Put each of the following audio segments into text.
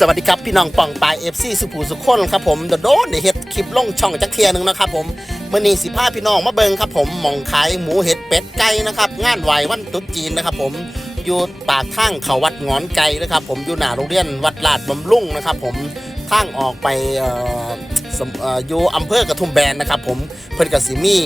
สวัสดีครับพี่น้องป่องปลายเอฟซีสุภูสุขคนครับผมโดดโดนได้เฮ็ดคลิปลงช่องจักเทียหนึงนะครับผมเมื่อนี้สิพาพี่น้องมาเบิงครับผมหมองขายหมูเห็ดเป็ดไก่นะครับงานไหววันตรุษจีนนะครับผมอยู่ปากทางเขาวัดงอนไก่นะครับผมอยู่หน้าโรงเรียนวัดลาดบำรุงนะครับผมทางออกไปอยู่อำเภอกระทุ่มแบนนะครับผมเพิ่นกับสิมี่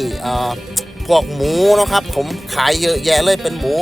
พวกหมูนะครับผมขายเยอะแยะเลยเป็นหมู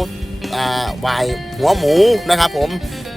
วายหัวหมูนะครับผม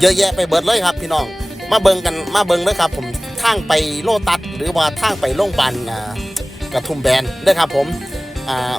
เยอะแยะไปเบิดเลยครับพี่น้อง มาเบิงกันมาเบิงเลยครับ ผมทางไปโลตัสหรือว่าทางไปโรงพยาบาลกระทุ่มแบนเด้อครับผมอ่า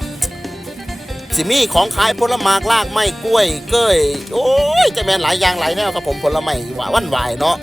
สิมีของขายผลไม้ลากไม้กล้วย เก้ยโอ้ยจะแมนหลายอย่างหลายแนวครับผมผลไม้หวานวันวายเนาะ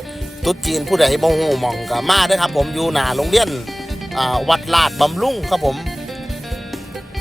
ตุ๊ดจีนผู้ใดบ่ฮู้มองก็มาเด้อครับ ผมอยู่หน้าโรงเรียนอ่าวัดลาดบำรุงครับผม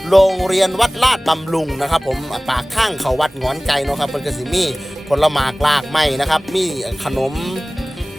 โรงเรียนวัดลาดบำรุงนะครับ ผมปากข้างเขาวัดงอนไก่เนาะครับมันก็สิมีผลไม้ลากไม้นะครับ มีขนม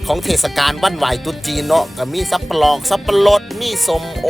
ของเทศกาลวันไหวตรุษจีนเนาะก็มีสับปะรอกสับปะรดมีสมโอ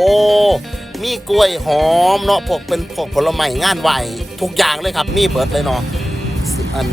มีกล้วยหอมเนาะพวกเป็นพวกผลไม้งานไหวทุกอย่างเลยครับ มีเบิดเลยเนาะอัน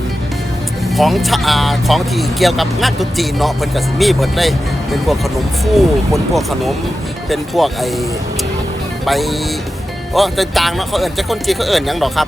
ของชะอ่าของที่เกี่ยวกับงานตรุษจีนเนาะเพิ่นก็สิมีเบิดเลยเป็นพวกขนมฟู่เป็นพวกขนมเป็นพวกไอไปโอ้ต่างๆเนาะเขาเอิ่นจะคนจีนเขาเอิ่นยังดอกครับ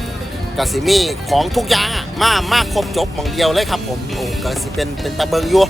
กสิมีของทุกอย่างอะมามากครบจบมองเดียวเลยครับผมโอ้กสิเป็นเป็นตะเบิงยู่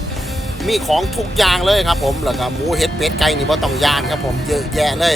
มีของทุกอย่างเลยครับผมแล้วก็หมูเห็ดเป็ดไก่นี่บ่ต้องยานครับผมเยอะแยะเลย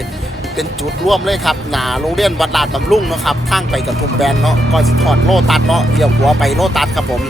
เป็นจุดร่วมเลยครับหนาโรงเรียนวัดลาดบำรุงเนาะครับทางไปกระทุ่มแบนเนาะก่อนสิทอดโลตัดเนาะเลี้ยวหัวไปโลตัดครับผม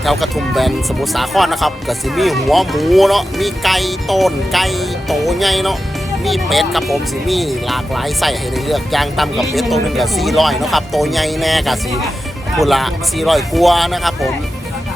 แถวกระทุ่มแบนสมุทรสาครนะครับก็สิมีหัวหมูเนาะมีไก่ต้นไก่โตใหญ่เนาะมีเป็ดครับผมสิมีหลากหลายไส้ให้ได้เลือกย่างต่ำกับเป็ดตัวหนึงก็400เนะครับโตใหญ่แน่ก็สิพุละ400กว่านะครับผม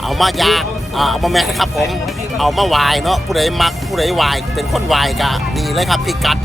เอามาย่าง อ่าเอามาแม่นครับผมเอามาวายเนาะผู้ใดมักผู้ใดวายเป็นคนวายกะนี่เลยครับพิกัด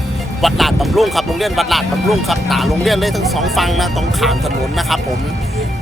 วัดลาดบำรุงครับโรงเรียนวัดลาดบำรุงครับตาโรงเรียนเลยทั้งสองฝั่งนะตรงขามถนนนะครับผม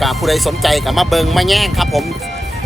กะผู้ใดสนใจกับมาเบิงมาแย่งครับ ผม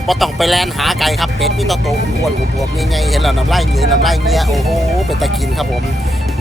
ก็ต้องไปแลนหาไก่ครับเป็ดนี่ตัวโตอ้วนๆบวมๆใหญ่ๆเห็นแล้วน้ำลายเหนียน้ำลายเงี้ยโอ้โหเป็นตะกินครับผม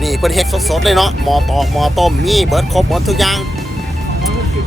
นี่เพิ่นเฮ็ดสดๆเลยเนาะหมอตอกหมอต้มมีเบิร์ดครบหมดทุกอย่าง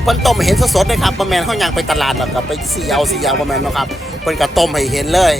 เพิ่นต้มให้เห็นสดๆเลยครับบ่แม่นเฮาย่างไปตลาดแล้วก็ไปสีเอาสีเอาบ่แม่นเนาะครับเพิ่นก็ต้มให้เห็นเลย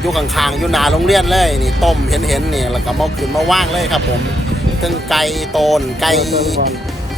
อยู่ข้างๆอยู่หน้าโรงเรียนเลยนี่ต้มเห็นๆนี่แล้วก็มาขึ้นมาว่างเลยครับ ผมถึงไก่โตนไก่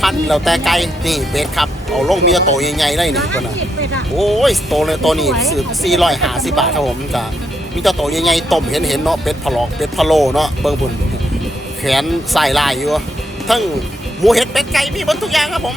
พันธุ์แล้วแต่ไก่นี่เป็ดครับเอาลงมีแต่โตใหญ่ๆเลยนี่เพิ่นน่ะโอ้ยโตเลยตัวนี้ซื้อ450บาทครับผมก็มีแต่โตใหญ่ๆต้มเห็นๆเนาะเป็ดพะลอกเป็ดพะโลเนาะเบิ่งพุ่นแขนใส่ลายอยู่ทั้งหมูเห็ดเป็ดไก่มีหมดทุกอย่างครับผม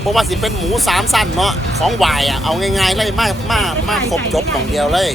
เพราะว่าสิเป็นหมูสามสั้นเนาะของวายอะเอาง่ายๆเลยมามามาครบจบของเดียวเลย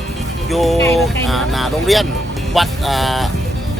อยู่อ่าหน้าโรงเรียนวัดอ่า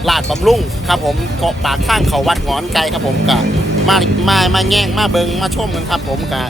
ลาดบำรุงครับผมเกาะปากข้างเขาวัดหงอนไกลครับผมกะมามามาแย่งมาเบิงมาชมกันครับผมกะ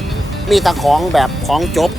มีแตะของแบบของจบ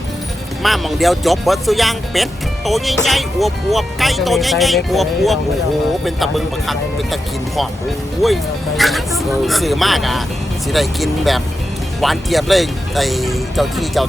มาหมองเดียวจบเบิดสุย่างเป็ดโตใหญ่ๆอวบอวบๆไก่โตใหญ่ๆอวบอวบๆโอ้โหเป็นตะเบึงประคักเป็นตะกินพร้อมโอ้ยสื่อมากอะสิได้กินแบบ หวานเจี๊ยบเลยไอ้เจ้าที่เจ้า